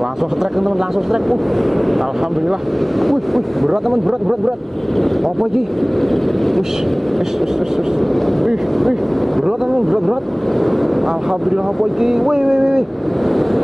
langsung strike teman langsung strike. Uh alhamdulillah. Wih wih berat teman berat berat berat. Apa ini? Wih wih wih berat teman berat berat. Alhamdulillah apa ini? Wih wih wih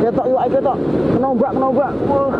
ketok yuk ketok. Kena ombak kena ombak wah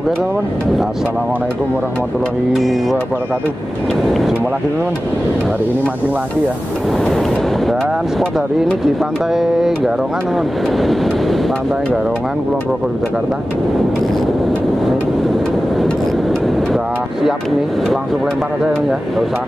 Oke teman-teman. Assalamualaikum warahmatullahi wabarakatuh. Jumpa lagi teman-teman. Hari ini mancing lagi ya. Dan spot hari ini di pantai Garongan teman Pantai Garongan Kulon Progo Jakarta Nih Sudah siap ini. Langsung lempar aja ya. Gak usah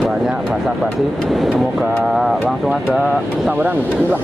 banyak basa-basi. Semoga langsung ada sambaran. Inilah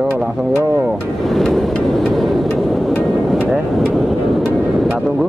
Yo, langsung yo. Eh, kita tunggu.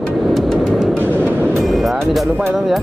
Dan tidak lupa ya teman ya,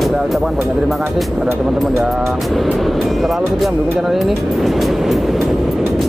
kita ucapkan banyak terima kasih pada teman-teman yang selalu setia mendukung channel ini.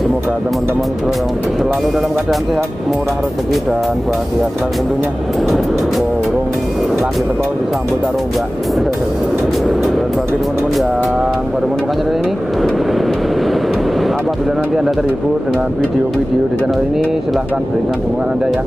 Semoga teman-teman selalu dalam keadaan sehat, murah rezeki dan bahagia selalu tentunya. Burung lagi teko disambut karo mbak. dan bagi teman-teman yang baru menemukan channel ini, apabila nanti anda terhibur dengan video-video di channel ini. Silahkan berikan dukungan anda ya.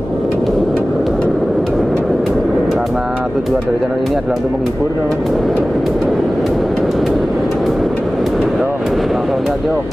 Karena tujuan dari channel ini adalah untuk menghibur yo langsung aja yo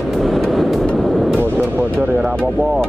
bocor-bocor ya rapopo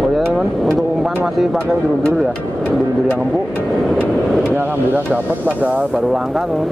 oh ya teman untuk umpan masih pakai undur-undur ya. Undur-undur yang empuk. Ini alhamdulillah dapat padahal baru langka teman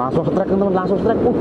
langsung strike teman langsung strike. Uh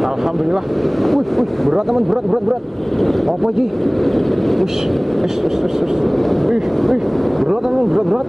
alhamdulillah. Wih wih berat teman berat berat berat. Apa ini? Wih wih wih wih berat teman berat berat.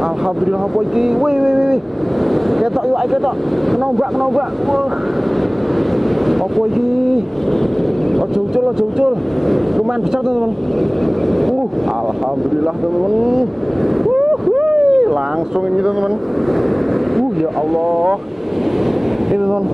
Alhamdulillah apa ini? Wih wih wih ketok yuk ketok. Kena ombak kena ombak wah. Apa ini? Ojo ucul ojo ucul. Lumayan besar teman-teman. Uh alhamdulillah teman-teman. Uh, langsung ini teman-teman. Uh ya Allah ini teman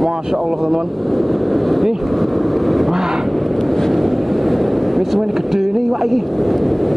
Masya Allah teman-teman. Nih. Wah. Ini semua ini gede nih wah ini.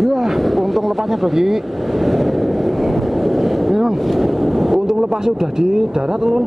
Wah untung lepasnya bagi ini teman untung lepasnya udah di darat teman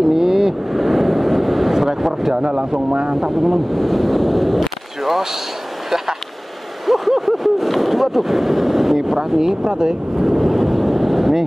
ini. Strike perdana langsung mantap teman jos. Waduh. Nyiprat nyiprat ya nih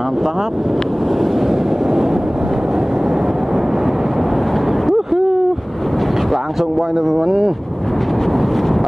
mantap. Wuhu. langsung poin teman-teman.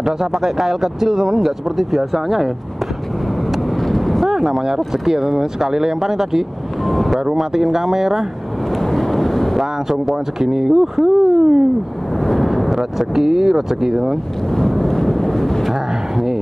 Ada saya pakai kail kecil teman nggak seperti biasanya ya. Ah, namanya rezeki ya teman-teman. Sekali lempar nih tadi. Baru matiin kamera. Langsung poin segini. Wuhu. rezeki rezeki teman nah nih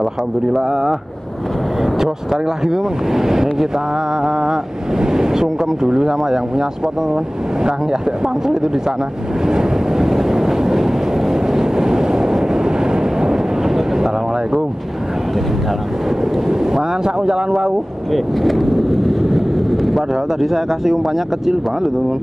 Alhamdulillah. Jos, tarik lagi teman. Ini kita sungkem dulu sama yang punya spot teman. Kang ya ada pangsel itu di sana. Assalamualaikum. Salam. Mangan sak jalan wau. Eh, Padahal tadi saya kasih umpannya kecil banget loh teman.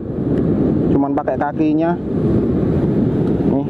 Cuman pakai kakinya. Nih.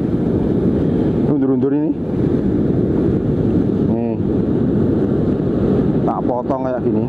Undur-undur ini. Nih. Tak potong kayak gini.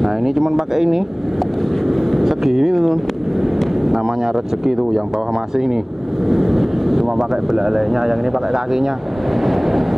Nah, ini cuman pakai ini. Segini teman. Namanya rezeki tuh yang bawah masih ini. Cuma pakai belalainya, yang ini pakai kakinya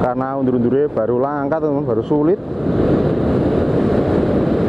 karena undur-undurnya baru langka teman baru sulit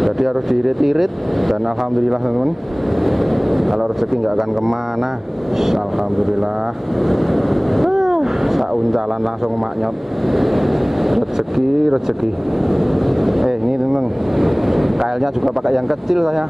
jadi harus diirit-irit dan alhamdulillah teman kalau rezeki nggak akan ke mana alhamdulillah ah, sauncalan langsung maknyot. Rezeki rezeki. Eh ini teman kailnya juga pakai yang kecil saya.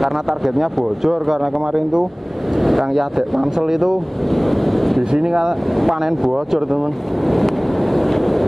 Karena targetnya bocor karena kemarin tuh Kang Yadek Pansel itu di sini kan panen bocor teman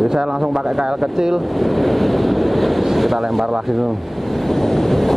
jadi saya langsung pakai kail kecil. Kita lempar lagi tuh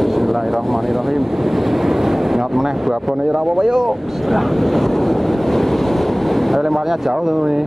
Bismillahirrahmanirrahim. Nyot meneh babon ya apa yuk Ayo lemparnya jauh tuh ini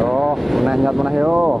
yo meneh nyot meneh yo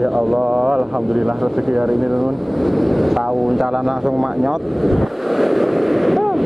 ya Allah, alhamdulillah rezeki hari ini teman. Tahu jalan langsung maknyot. Ah.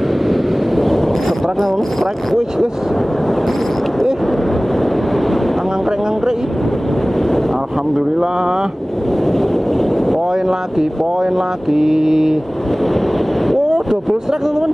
Strike teman, strike, wis wis. Eh, ngangkrek ngangkrek. Alhamdulillah. Poin lagi, poin lagi. Oh, double strike teman.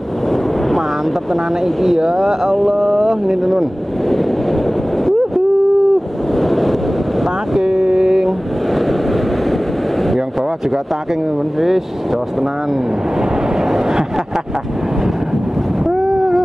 Mantap tenan iki ya Allah, ini teman. taking yang bawah juga taking teman wis jos tenan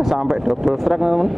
sampai double strike teman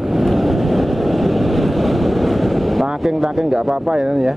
taking taking nggak apa-apa ya ya.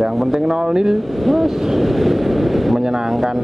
Yang penting nol nil. Mas. menyenangkan.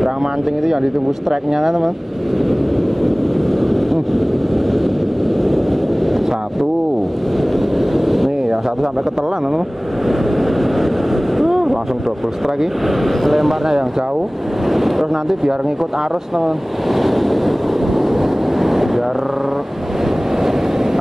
Orang mancing itu yang ditunggu strike-nya kan teman hmm. satu. Yang satu sampai ketelan teman uh, langsung double strike ini lemparnya yang jauh. Terus nanti biar ngikut arus teman biar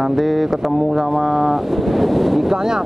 nanti ketemu sama ikannya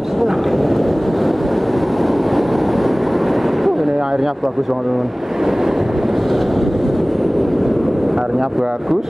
uh, ini airnya bagus banget teman airnya bagus.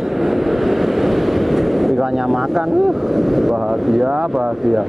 Ikannya makan. Uh, bahagia bahagia.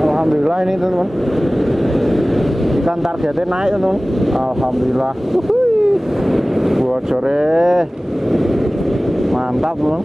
Alhamdulillah ini teman-teman. Ikan targetnya naik teman Alhamdulillah. Bocore mantap teman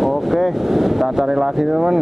oke kita cari lagi teman.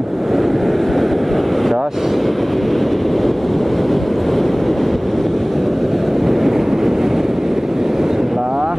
Jas Bismillah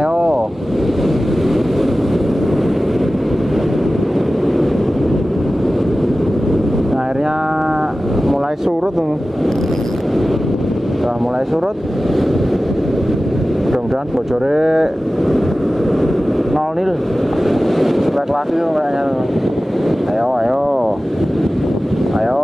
yo mulai surut Sudah mulai surut mudah-mudahan bocornya nol nil lagi tuh kayaknya ayo ayo. Ayo.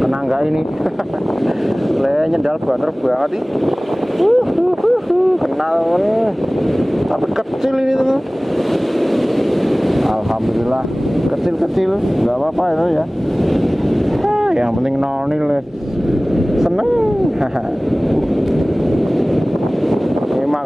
Kena nggak ini. Le nyendal banter banget nih kenal tapi kecil ini tuh Alhamdulillah. Kecil-kecil. Nggak apa-apa itu ya. Ah, yang penting nol nil seneng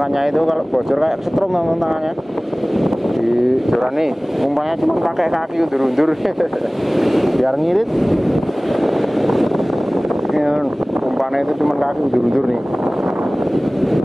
makanya itu kalau bocor kayak setrum teman tangannya. Di joran nih umpamanya cuma pakai kaki undur-undur. Biar ngirit. Umpamanya itu cuma kaki undur-undur nih.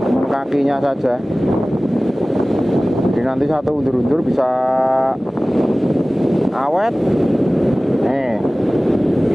Cuma kakinya saja. Jadi nanti satu undur-undur bisa awet. Nih.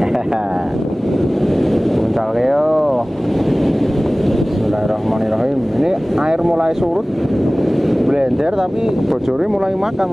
Muncal keo Bismillahirrahmanirrahim. Ini air mulai surut blender tapi bocornya mulai makan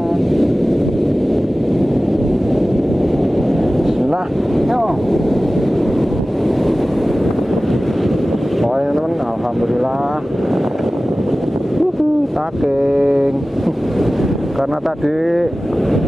Bismillah. Yo. Pokoknya teman Alhamdulillah. Taking karena tadi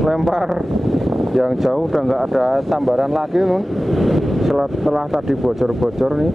lempar yang jauh udah nggak ada sambaran lagi nun setelah, setelah tadi bocor-bocor nih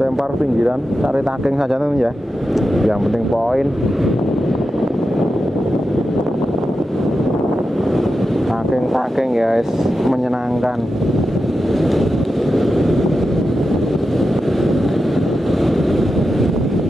lempar pinggiran cari taking saja nun ya. Yang penting poin. Taking-taking guys menyenangkan.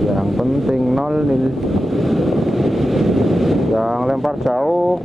Yang penting nol nil yang lempar jauh.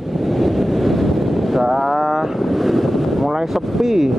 Udah mulai sepi.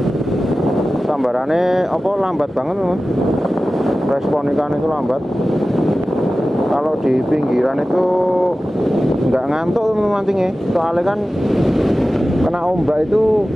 Sambarannya apa lambat banget respon ikan itu lambat. Kalau di pinggiran itu nggak ngantuk teman mancingnya soalnya kan kena ombak itu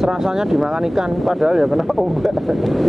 serasanya dimakan ikan padahal ya kena ombak.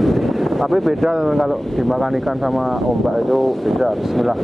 Tapi beda kalau dimakan ikan sama ombak itu beda. Bismillah.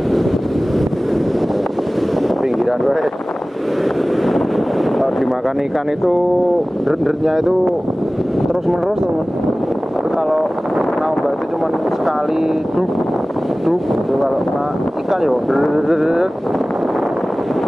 Pinggiran gue kalau dimakan ikan itu deret-deretnya itu terus menerus teman kalau kena ombak itu cuma sekali duk duk gitu. Kalau kena ikan yo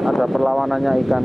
ada perlawanannya ikan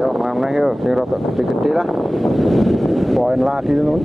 yo mana yo sing rotok gede-gede lah poin lagi teman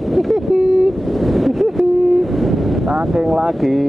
saking lagi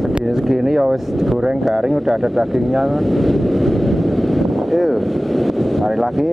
segini-segini ya wis digoreng garing udah ada dagingnya yuk tarik lagi.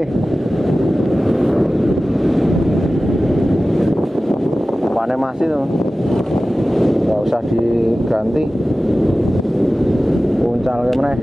Umpannya masih tuh. Nggak usah diganti. Uncal gimana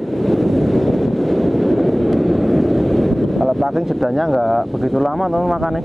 kalau packing jedanya nggak begitu lama tuh makannya.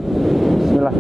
Bismillah.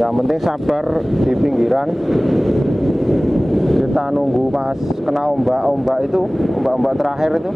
Yang penting sabar di pinggiran. Kita nunggu pas kena ombak-ombak itu ombak-ombak terakhir itu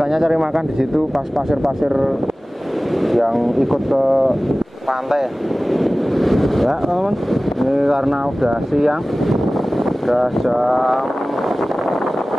ikannya cari makan di situ pas pasir-pasir yang ikut ke pantai. Ya ya teman ini karena udah siang udah jam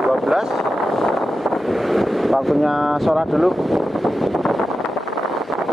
12 waktunya sholat dulu.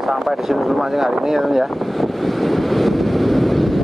Sampai di sini dulu mancing hari ini ya teman ya.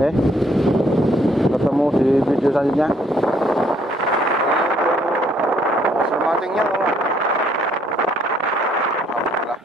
Eh ketemu di video selanjutnya hasil mancingnya teman Alhamdulillah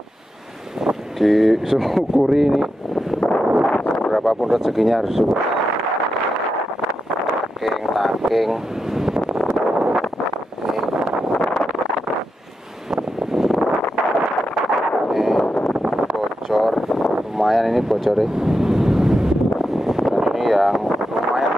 disyukuri ini. Berapapun rezekinya harus syukur. Taking taking ini ini bocor. Lumayan ini bocornya. Dan ini yang lumayan.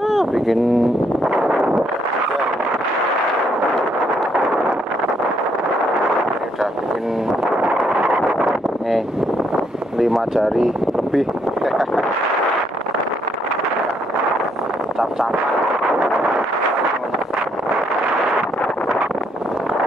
Ah, bikin bikin nih lima jari lebih. Cap-capan.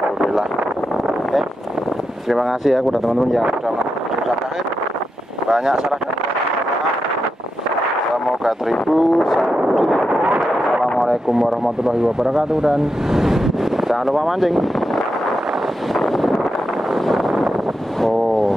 Alhamdulillah. Oke terima kasih ya kepada teman-teman yang sudah menonton video akhir banyak salah dan semoga terhibur Assalamualaikum warahmatullahi wabarakatuh dan jangan lupa mancing Oh,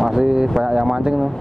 masih banyak yang mancing tuh.